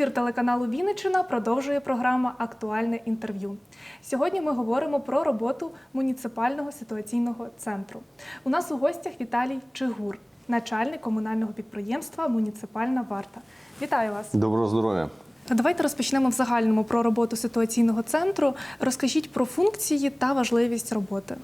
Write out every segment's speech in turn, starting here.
Ефір телеканалу Вінниччина продовжує програма Актуальне інтерв'ю. Сьогодні ми говоримо про роботу муніципального ситуаційного центру. У нас у гостях Віталій Чигур, начальник комунального підприємства Муніципальна варта. Вітаю вас! Доброго здоров'я. Давайте розпочнемо в загальному про роботу ситуаційного центру. Розкажіть про функції та важливість роботи.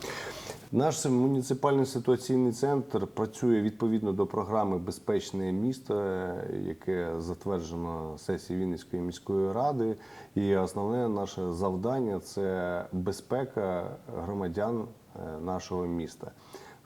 Наш муніципальний ситуаційний центр працює відповідно до програми Безпечне місто, яке затверджено сесією Вінницької міської ради. І основне наше завдання це безпека громадян е, нашого міста.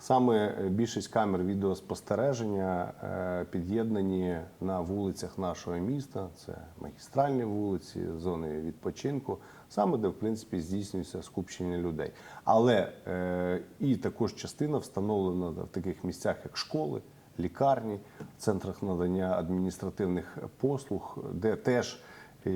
Саме більшість камер відеоспостереження е, під'єднані на вулицях нашого міста. Це магістральні вулиці, зони відпочинку, саме де в принципі здійснюється скупчення людей. Але е, і також частина встановлена в таких місцях, як школи, лікарні, центрах надання адміністративних послуг, де теж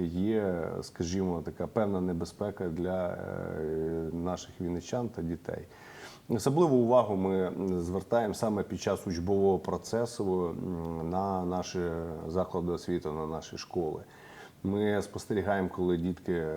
є, скажімо, така певна небезпека для е, наших вінничан та дітей. Особливу увагу ми звертаємо саме під час учбового процесу на наші заклади освіти, на наші школи. Ми спостерігаємо, коли дітки е,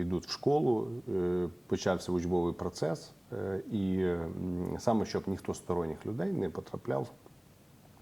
йдуть в школу, е, почався учбовий процес, е, і саме щоб ніхто з сторонніх людей не потрапляв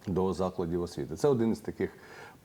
до закладів освіти. Це один із таких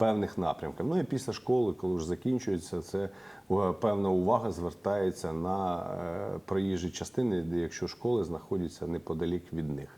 певних напрямків. Ну і після школи, коли вже закінчується, це е, певна увага звертається на е, проїжджі частини, якщо школи знаходяться неподалік від них.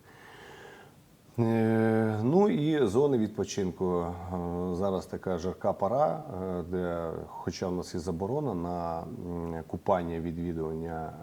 Е, Ну і зони відпочинку. Зараз така жарка пора, де, хоча в нас і заборона на купання відвідування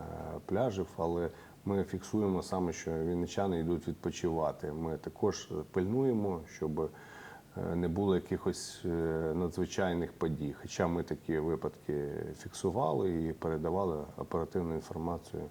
пляжів, але ми фіксуємо саме, що вінничани йдуть відпочивати. Ми також пильнуємо, щоб не було якихось е, надзвичайних подій. Хоча ми такі випадки фіксували і передавали оперативну інформацію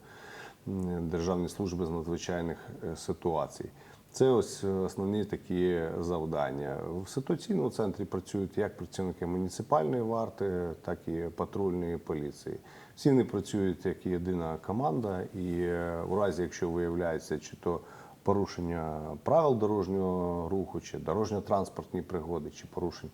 м, Державної служби з надзвичайних е, ситуацій. Це ось основні такі завдання. В ситуаційному центрі працюють як працівники муніципальної варти, так і патрульної поліції. Всі вони працюють як єдина команда, і е, у разі, якщо виявляється, чи то порушення правил дорожнього руху, чи дорожньо-транспортні пригоди, чи порушень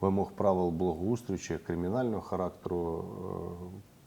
вимог правил благоустрою, чи кримінального характеру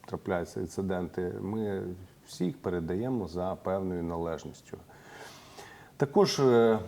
е, трапляються інциденти, ми всі їх передаємо за певною належністю. Також е,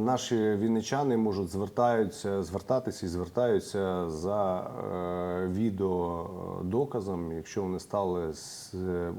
наші вінничани можуть звертаються, звертатися і звертаються за е, відеодоказом, якщо вони стали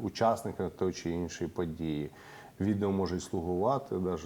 учасниками тої чи іншої події. Відео може слугувати навіть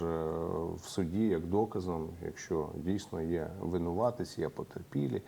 в суді як доказом, якщо дійсно є винуватець, є потерпілі,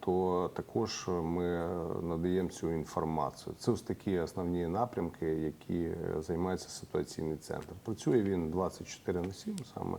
то також ми надаємо цю інформацію. Це ось такі основні напрямки, які е, займається ситуаційний центр. Працює він 24 на 7, саме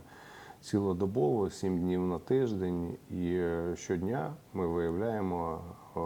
цілодобово, 7 днів на тиждень, і е, щодня ми виявляємо е,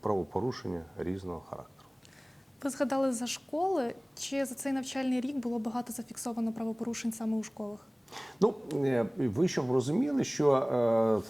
правопорушення різного характеру. Ви згадали за школи. Чи за цей навчальний рік було багато зафіксовано правопорушень саме у школах? Ну, е, ви щоб розуміли, що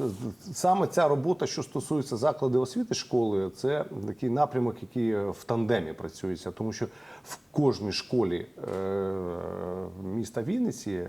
е, саме ця робота, що стосується закладів освіти школи, це такий напрямок, який е, в тандемі працюється, тому що в кожній школі е, міста Вінниці е,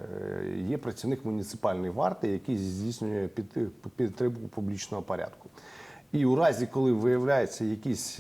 є працівник муніципальної варти, який здійснює під- підтримку публічного порядку. І у разі, коли виявляються якісь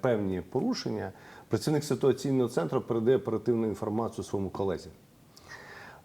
певні порушення, працівник ситуаційного центру передає оперативну інформацію своєму колезі.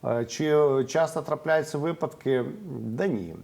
Е, Чи часто трапляються випадки? Да ні.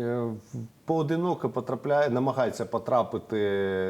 Е, Поодиноко потрапляє, намагаються потрапити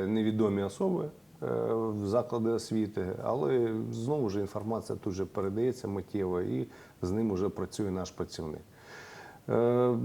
невідомі особи е, в заклади освіти, але знову ж інформація тут же передається миттєво і з ним вже працює наш працівник.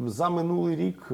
За минулий рік,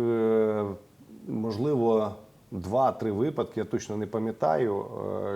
можливо, два-три випадки, я точно не пам'ятаю,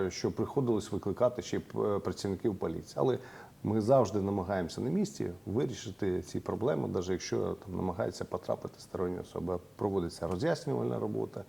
е, що приходилось викликати ще працівників поліції. Але ми завжди намагаємося на місці вирішити ці проблеми, навіть якщо там намагаються потрапити сторонні особи. Проводиться роз'яснювальна робота.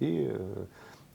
І е,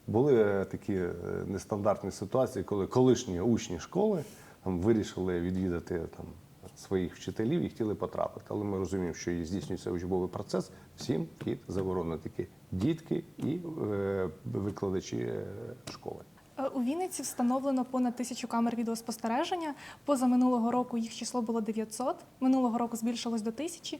були такі е, нестандартні ситуації, коли колишні учні школи там вирішили відвідати там своїх вчителів і хотіли потрапити. Але ми розуміємо, що і здійснюється учбовий процес, всім вхід заборонено такі дітки і е, викладачі е, школи. Е, У Вінниці встановлено понад тисячу камер відеоспостереження. Поза минулого року їх число було 900, минулого року збільшилось до тисячі.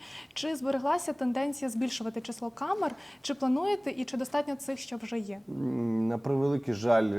Чи збереглася тенденція збільшувати число камер? Чи плануєте і чи достатньо цих, що вже є? На превеликий жаль,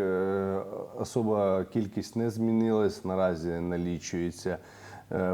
особа кількість не змінилась. Наразі налічується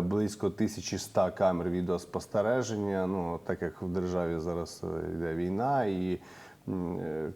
близько 1100 камер відеоспостереження. Ну так як в державі зараз е, йде війна і е,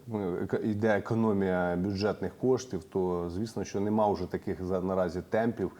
йде економія бюджетних коштів, то звісно, що нема вже таких наразі темпів,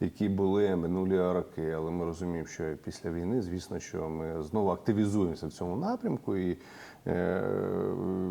які були минулі роки. Але ми розуміємо, що після війни, звісно, що ми знову активізуємося в цьому напрямку і е,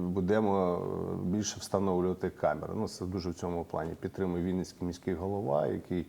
будемо більше встановлювати камери. Ну, це дуже в цьому плані підтримує Вінницький міський голова, який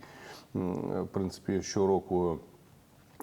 в принципі щороку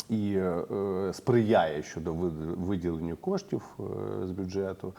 і е, сприяє щодо вид- виділення коштів е, з бюджету.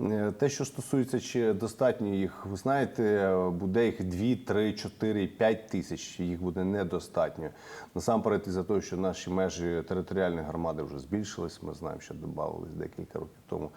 Е, Те, що стосується чи достатньо їх, ви знаєте, буде їх 2, 3, 4, 5 тисяч. Їх буде недостатньо. Насамперед, із за того, що наші межі територіальної громади вже збільшились. Ми знаємо, що додавались декілька років тому.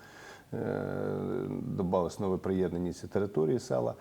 Додавалось нове приєднані ці території села.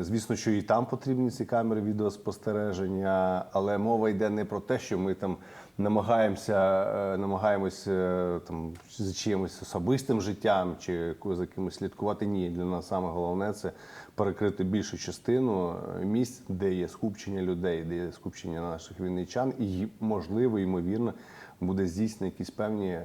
Звісно, що і там потрібні ці камери відеоспостереження, але мова йде не про те, що ми там намагаємося, е, намагаємося е, там за чимось особистим життям чи за кимось слідкувати. Ні, для нас саме головне це перекрити більшу частину е, місць, де є скупчення людей, де є скупчення наших вінничан, і можливо, ймовірно, буде здійснені якісь певні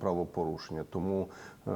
правопорушення. Тому е,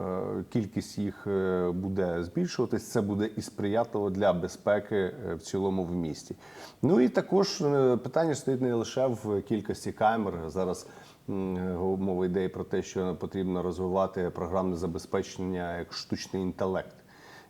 кількість їх е, буде збільшуватись. Це буде і сприятливо для безпеки е, в цілому в місті. Ну і також питання стоїть не лише в кількості камер. Зараз мова йде про те, що потрібно розвивати програмне забезпечення як штучний інтелект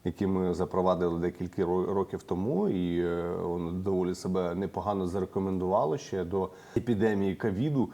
які ми запровадили декілька ро- років тому, і е, воно доволі себе непогано зарекомендувало ще до епідемії ковіду.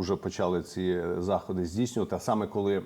Вже почали ці заходи здійснювати. А саме коли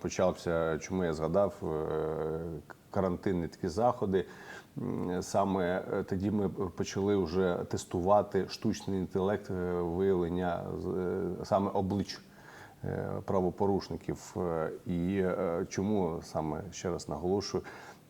почався, чому я згадав е, карантинні такі заходи. Саме е, тоді ми почали вже тестувати штучний інтелект е, виявлення е, саме облич е, правопорушників. Е, І е, чому саме ще раз наголошую,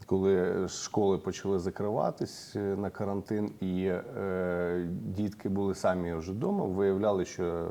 коли школи почали закриватись е, на карантин, і е, дітки були самі вже вдома, виявляли, що е,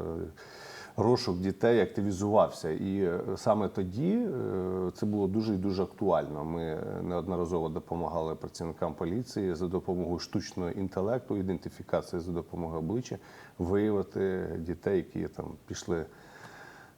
розшук дітей активізувався. І е, саме тоді е, це було дуже і дуже актуально. Ми неодноразово допомагали працівникам поліції за допомогою штучного інтелекту, ідентифікації за допомогою обличчя, виявити дітей, які там пішли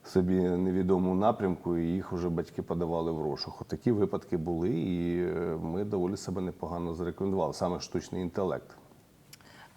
собі невідому напрямку, і їх вже батьки подавали в розшук. Такі випадки були, і е, ми доволі себе непогано зарекомендували, саме штучний інтелект.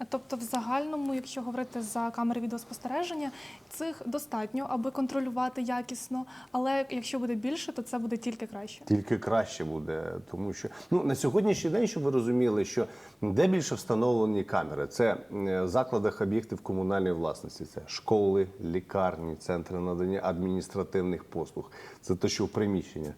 Тобто, в загальному, якщо говорити за камери відеоспостереження, цих достатньо, аби контролювати якісно. Але якщо буде більше, то це буде тільки краще. Тільки краще буде, тому що ну на сьогоднішній день, щоб ви розуміли, що де більше встановлені камери, це е, в закладах об'єктів комунальної власності, це школи, лікарні, центри надання адміністративних послуг. Це те, що в приміщеннях.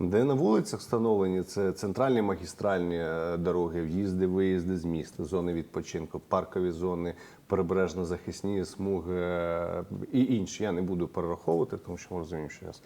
Де на вулицях встановлені це центральні магістральні е, дороги, в'їзди, виїзди з міста, зони відпочинку, паркові зони, прибережно-захисні смуги е, і інші. Я не буду перераховувати, тому що ми розуміємо, що зараз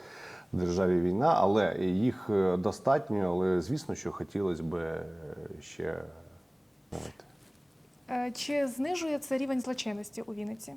в державі війна, але їх е, достатньо. Але звісно, що хотілося б ще давайте. Чи знижує це рівень злочинності у Вінниці?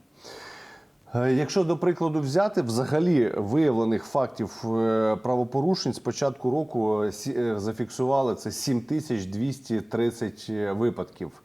Е, Якщо до прикладу взяти, взагалі виявлених фактів е, правопорушень з початку року е, зафіксували це 7230 випадків.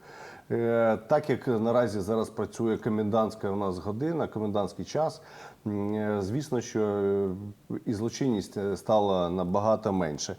Так як наразі зараз працює комендантська у нас година, комендантський час, звісно, що і злочинність стала набагато менше.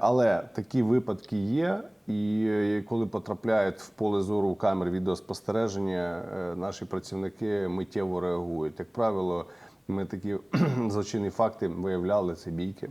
Але такі випадки є, і е, коли потрапляють в поле зору камер відеоспостереження, е, наші працівники миттєво реагують. Як правило, ми такі злочинні факти виявляли це бійки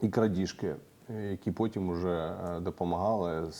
і крадіжки, е, які потім вже допомагали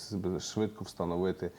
швидко встановити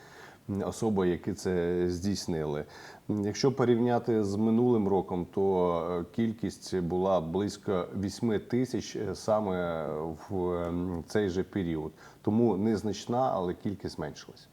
особи, які це здійснили. Якщо порівняти з минулим роком, то е, кількість була близько 8 тисяч е, саме в ем, цей же період. Тому незначна, але кількість зменшилась.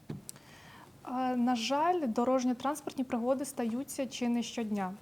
Е, На жаль, дорожньо-транспортні пригоди стаються чи не щодня.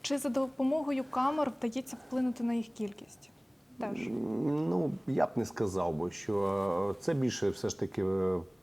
Чи за допомогою камер вдається вплинути на їх кількість? теж. Ну, я б не сказав би, що це більше все ж таки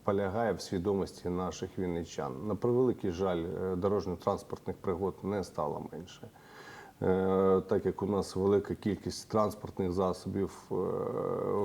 полягає в свідомості наших вінничан. На превеликий жаль, е, дорожньо-транспортних пригод не стало менше. Е, Так як у нас велика кількість транспортних засобів е,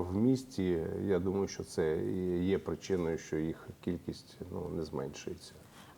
в місті, я думаю, що це і є причиною, що їх кількість ну, не зменшується.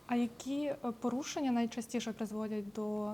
А які порушення найчастіше призводять до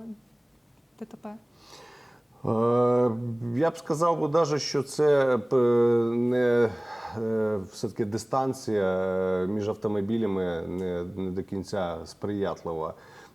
ДТП? Я б сказав даже, що це не все-таки дистанція е, між автомобілями не, не до кінця сприятлива.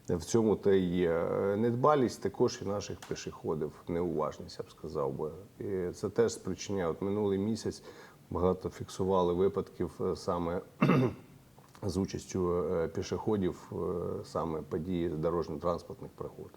В цьому та й Е, недбалість також і наших пішоходів, неуважність, я б сказав би. І це теж спричиняє. От минулий місяць багато фіксували випадків е, саме з участю е, пішоходів, е, саме події дорожньо-транспортних пригод.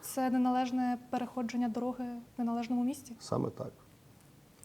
Це неналежне переходження дороги в неналежному місці. Саме так.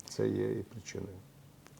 Це є і причиною.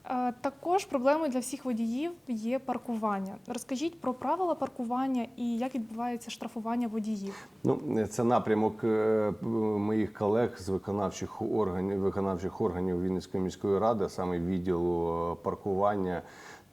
Е, Також проблемою для всіх водіїв є паркування. Розкажіть про правила паркування і як відбувається штрафування водіїв. Ну, це напрямок е, моїх колег з виконавчих органів, виконавчих органів Вінницької міської ради, саме відділу е, паркування.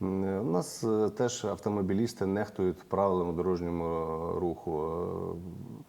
У нас теж автомобілісти нехтують правилами дорожнього руху.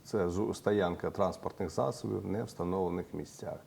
Це стоянка транспортних засобів в невстановлених місцях.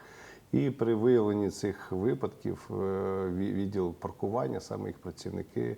І при виявленні цих випадків е, відділ паркування, саме їх працівники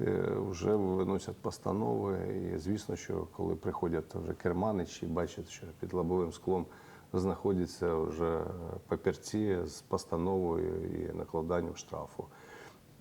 е, вже виносять постанови. І звісно, що коли приходять вже керманичі, бачать, що під лобовим склом знаходяться вже папірці з постановою і накладанням штрафу.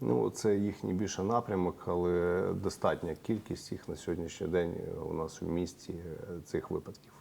Ну, це їхній більше напрямок, але достатня кількість їх на сьогоднішній день у нас в місті е, цих випадків.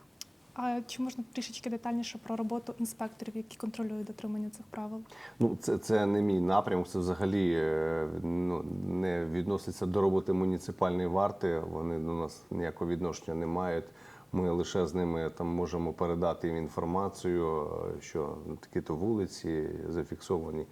А чи можна трішечки детальніше про роботу інспекторів, які контролюють дотримання цих правил? Ну, це, це не мій напрямок, це взагалі е, ну, не відноситься до роботи муніципальної варти. Вони до нас ніякого відношення не мають. Ми лише з ними там можемо передати їм інформацію, е, що такі-то вулиці зафіксовані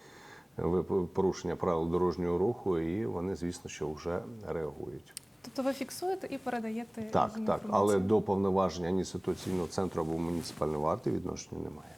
вип- порушення правил дорожнього руху, і вони, звісно, що вже реагують. Тобто ви фіксуєте і передаєте Так, так, але до повноважень ані ситуаційного центру або муніципальної варти відношення немає.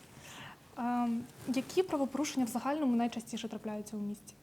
Ем, які правопорушення в загальному найчастіше трапляються у місті?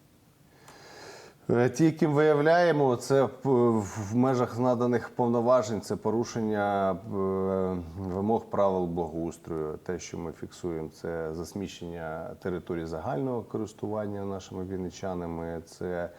Е, Ті, які виявляємо, це в- межах наданих повноважень, це порушення е, вимог правил благоустрою. Те, що ми фіксуємо, це засміщення території загального користування нашими вінничанами, це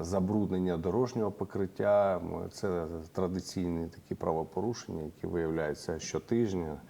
забруднення дорожнього покриття. Це традиційні такі правопорушення, які виявляються щотижня.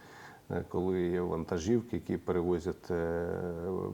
Е, коли є вантажівки, які перевозять е,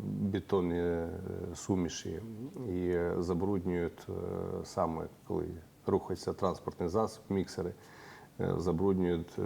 бетонні е, суміші і е, забруднюють е, саме, коли рухається транспортний засіб, міксери, е, забруднюють е,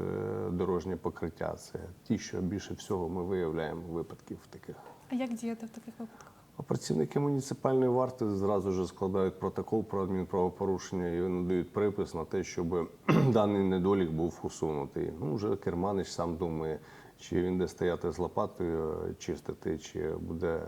дорожнє покриття. Це ті, що більше всього ми виявляємо випадків таких. А як діяти в таких випадках? А працівники муніципальної варти зразу ж складають протокол про адмінправопорушення і надають припис на те, щоб даний недолік був усунутий. Ну, вже керманич сам думає, чи він буде стояти з лопатою, е, чистити, чи буде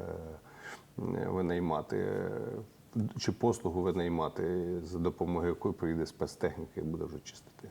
е, винаймати, е, чи послугу винаймати, за допомогою якої прийде спецтехніка і буде вже чистити.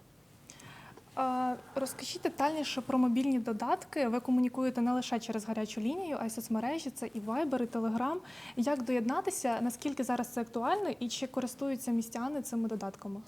Розкажіть детальніше про мобільні додатки. Ви комунікуєте не лише через гарячу лінію, а й соцмережі, це і Viber, і Telegram. Як доєднатися? Наскільки зараз це актуально і чи користуються містяни цими додатками?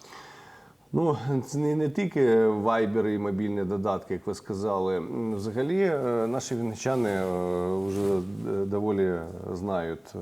Ну, це не, не тільки Viber і мобільні додатки, як ви сказали. Взагалі, е, наші вінничани е, вже е, доволі знають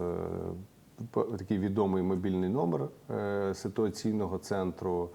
такий відомий мобільний номер ситуаційного центру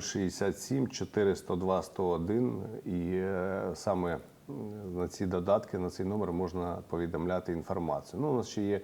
067 402 101. І е, саме на ці додатки, на цей номер можна повідомляти інформацію. Ну, у нас ще є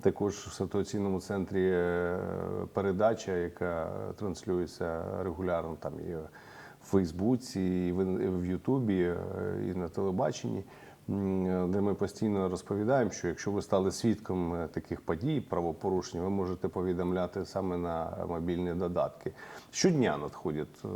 також в ситуаційному центрі е, передача, яка транслюється регулярно там і в Фейсбуці, і в Ютубі, е, і на телебаченні, де ми постійно розповідаємо, що якщо ви стали свідком е, таких подій, правопорушень, ви можете повідомляти саме на мобільні додатки. Щодня надходять е,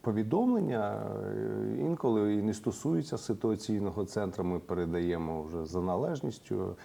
повідомлення, е, інколи і не стосуються ситуаційного центру. Ми передаємо вже за належністю.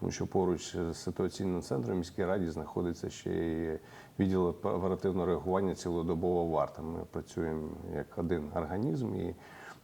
Тому що поруч з ситуаційним центром міській раді знаходиться ще й відділ оперативного реагування цілодобова варта. Ми працюємо як один організм і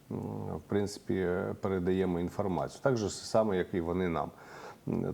в принципі, передаємо інформацію. Так же саме, як і вони нам.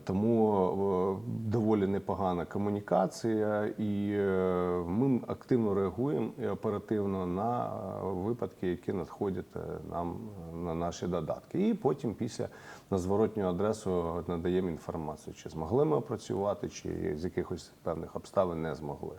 Тому е, доволі непогана комунікація, і е, ми активно реагуємо і оперативно на е, випадки, які надходять нам на наші додатки. І потім, після на зворотню адресу, надаємо інформацію, чи змогли ми опрацювати, чи з якихось певних обставин не змогли.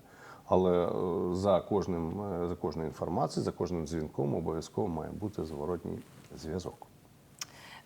Але за кожним за кожною інформацією, за кожним дзвінком обов'язково має бути зворотній зв'язок.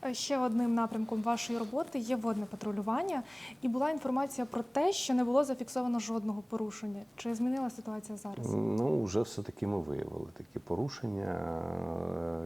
Е, Ще одним напрямком вашої роботи є водне патрулювання, і була інформація про те, що не було зафіксовано жодного порушення. Чи змінила ситуація зараз? Ну, вже все-таки ми виявили такі порушення.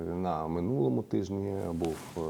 Е, На минулому тижні був е,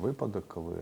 випадок, коли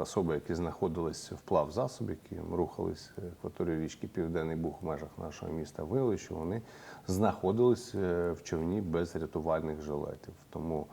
особи, які знаходились в плавзасобі, які рухались акваторією річки Південний Буг в межах нашого міста, виявили, що вони знаходились в човні без рятувальних жилетів. Тому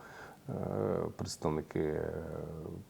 представники е,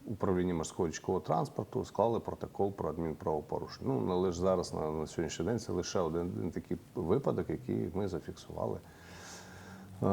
управління морського річкового транспорту склали протокол про адмінправопорушення. Ну, ж зараз на, на сьогоднішній день це лише один, один такий випадок, який ми зафіксували е,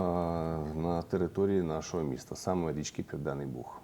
на території нашого міста, саме річки Південний Буг.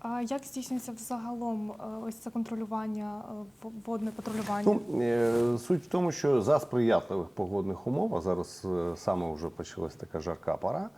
А як здійснюється взагалом е, ось це контролювання, е, водне патрулювання? Ну, е, суть в тому, що за сприятливих погодних умов, а зараз е, саме вже почалась така жарка пора.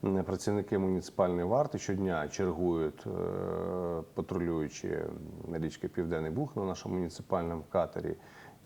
Працівники муніципальної варти щодня чергують, е, патрулюючи річки Південний Буг на нашому муніципальному катері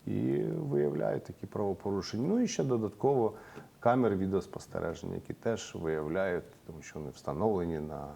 і виявляють такі правопорушення. Ну і ще додатково камери відеоспостереження, які теж виявляють, тому що вони встановлені на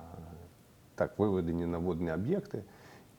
так виведені на водні об'єкти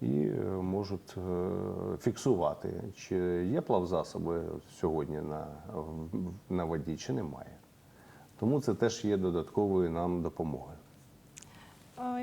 і е, можуть е, фіксувати, чи є плавзасоби сьогодні на, на воді, чи немає. Тому це теж є додатковою нам допомогою.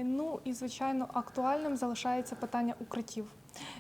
Ну і звичайно актуальним залишається питання укриттів.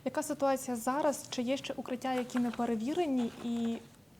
Яка ситуація зараз? Чи є ще укриття, які не перевірені, і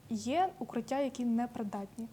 є укриття, які не придатні?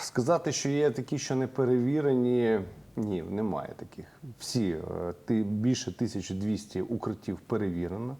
Сказати, що є такі, що не перевірені, ні, немає таких. Всі е, більше 1200 укриттів перевірено.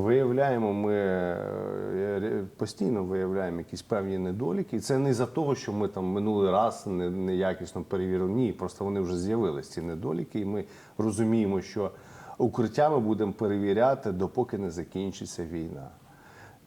Виявляємо, ми е, постійно виявляємо якісь певні недоліки. І це не за того, що ми там минулий раз не- неякісно перевірили. Ні, просто вони вже з'явились ці недоліки, і ми розуміємо, що укриття ми будемо перевіряти, допоки не закінчиться війна.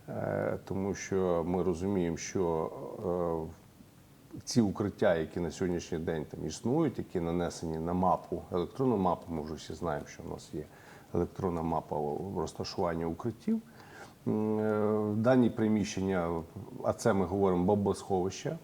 Е, Тому що ми розуміємо, що е, ці укриття, які на сьогоднішній день там існують, які нанесені на мапу, електронну мапу, ми вже всі знаємо, що в нас є електронна мапа розташування укриттів. Е, Дані приміщення, а це ми говоримо бомбосховища,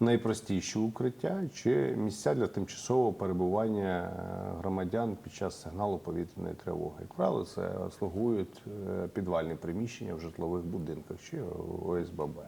найпростіші укриття чи місця для тимчасового перебування е, громадян під час сигналу повітряної тривоги. Як правило, це слугують е, підвальні приміщення в житлових будинках чи ОСББ.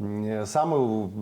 М, Саме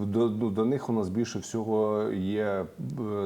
до, до, них у нас більше всього є е,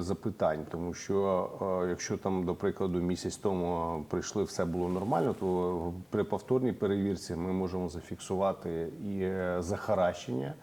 запитань, тому що е, якщо там, до прикладу, місяць тому прийшли, все було нормально, то при повторній перевірці ми можемо зафіксувати і е, захаращення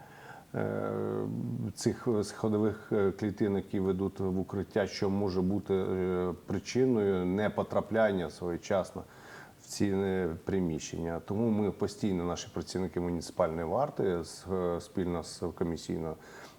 е, цих сходових е, клітин, які ведуть в укриття, що може бути е, причиною непотрапляння своєчасно в ці приміщення. Тому ми постійно, наші працівники муніципальної варти спільно з комісійно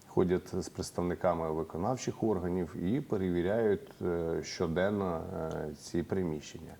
ходять з представниками виконавчих органів і перевіряють е, щоденно е, ці приміщення.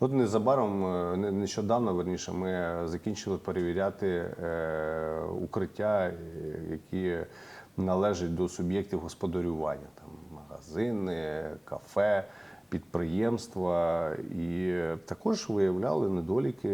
От незабаром, е, не- нещодавно, верніше, ми закінчили перевіряти укриття, які належать до суб'єктів господарювання, там магазини, кафе підприємства і також виявляли недоліки,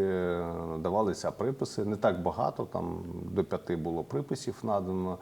надавалися приписи. Не так багато, там до п'яти було приписів надано.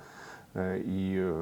е, І е,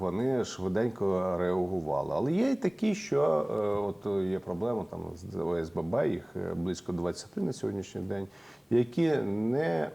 вони швиденько реагували. Але є і такі, що е, от є проблема там з ОСББ, їх близько 20 на сьогоднішній день, які не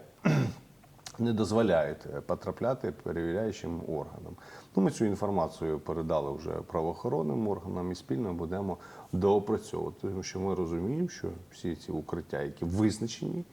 не дозволяють е, потрапляти перевіряючим органам. Ну, ми цю інформацію передали вже правоохоронним органам і спільно будемо доопрацьовувати, тому що ми розуміємо, що всі ці укриття, які визначені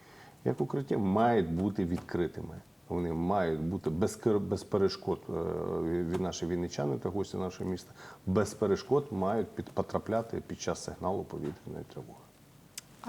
як укриття, мають бути відкритими. Вони мають бути без, без перешкод е, від наші вінничани та гості нашого міста, без перешкод мають під, потрапляти під час сигналу повітряної тривоги.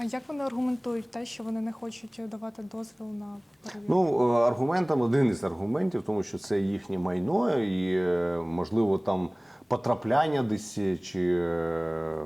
А як вони аргументують те, що вони не хочуть давати дозвіл на перевірку? Ну, е, аргументом один із аргументів, тому що це їхнє майно, і е, можливо там потрапляння десь, е, чи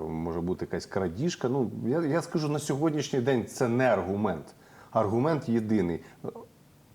може бути якась крадіжка. Ну, я, я скажу на сьогоднішній день це не аргумент. Аргумент єдиний.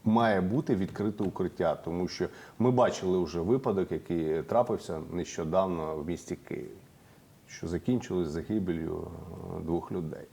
Має бути відкрите укриття, тому що ми бачили вже випадок, який трапився нещодавно в місті Києві, що закінчилось загибелью двох людей.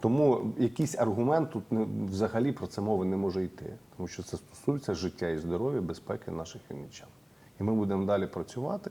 Тому якийсь аргумент тут не, взагалі про це мови не може йти, тому що це стосується життя і здоров'я, безпеки наших вінничан. І ми будемо далі працювати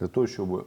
для того, щоб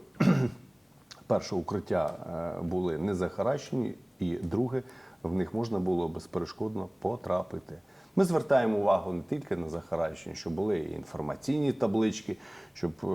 перше укриття е, були не захаращені, і друге, в них можна було безперешкодно потрапити. Ми звертаємо увагу не тільки на захаращення, щоб були і інформаційні таблички, щоб е,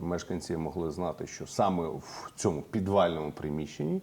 мешканці могли знати, що саме в цьому підвальному приміщенні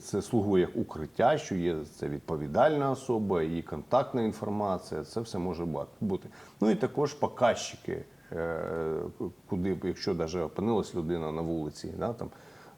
це слугує як укриття, що є це відповідальна особа, її контактна інформація. Це все може бути. Ну і також показчики, е, куди якщо навіть опинилась людина на вулиці, да, там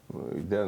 е, йде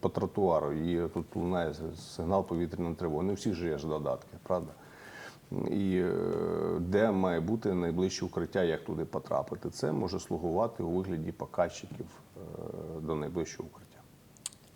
по, тротуару, і тут лунає сигнал повітряної тривоги. Не всі ж є ж додатки, правда? І е, де має бути найближче укриття, як туди потрапити. Це може слугувати у вигляді показчиків е, до найближчого укриття.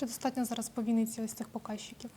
Чи достатньо зараз по Вінниці ось цих показчиків?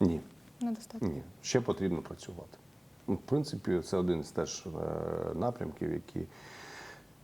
Ні, Недостатньо. ні, ще потрібно працювати. Ну, В принципі, це один з теж е, напрямків, які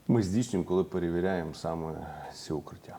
ми здійснюємо, коли перевіряємо саме ці укриття.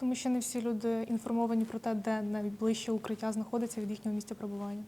Тому що не всі люди інформовані про те, де найближче укриття знаходиться від їхнього місця перебування.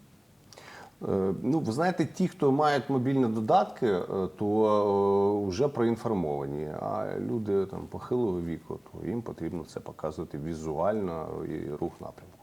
Е, Ну, ви знаєте, ті, хто мають мобільні додатки, е, то е, вже проінформовані. А люди там похилого віку, то їм потрібно це показувати візуально і рух напрямку.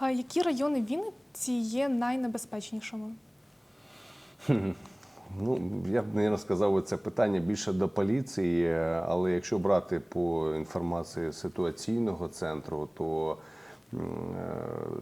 А які райони Вінниці є найнебезпечнішими? Ну, я б не сказав, це питання більше до поліції, але якщо брати по інформації ситуаційного центру, то е,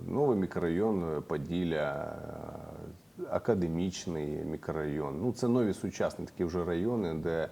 новий мікрорайон Поділля, е, академічний мікрорайон. Ну, це нові сучасні такі вже райони, де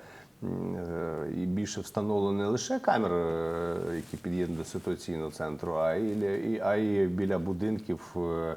і більше встановлено не лише камери, е, які під'єднані до ситуаційного центру, а й, а й біля будинків. е,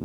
е,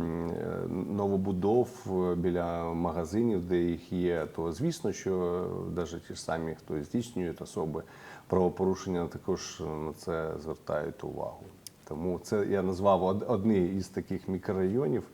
новобудов е, біля магазинів, де їх є, то звісно, що навіть ті ж самі, хто здійснює особи правопорушення, також на це звертають увагу. Тому це я назвав од- одні із таких мікрорайонів.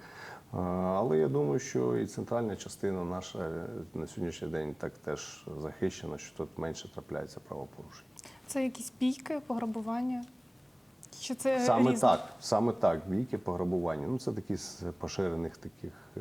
Але я думаю, що і центральна частина наша на сьогоднішній день так теж захищена, що тут менше трапляється правопорушень. Це якісь бійки, пограбування? Чи це Саме різне? так, саме так, бійки, пограбування. Ну це такі з поширених таких е,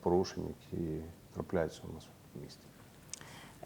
порушень, які трапляються у нас в місті.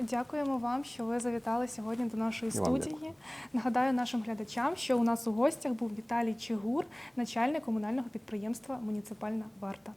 Дякуємо вам, що ви завітали сьогодні до нашої І студії. Нагадаю нашим глядачам, що у нас у гостях був Віталій Чигур, начальник комунального підприємства Муніципальна варта.